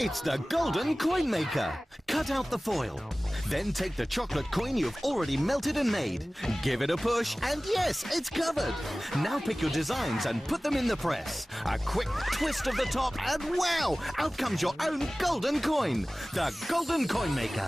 It's the Golden Coin Maker. Cut out the foil. Then take the chocolate coin you've already melted and made. Give it a push, and yes, it's covered. Now pick your designs and put them in the press. A quick twist of the top, and wow, out comes your own golden coin. The Golden Coin Maker.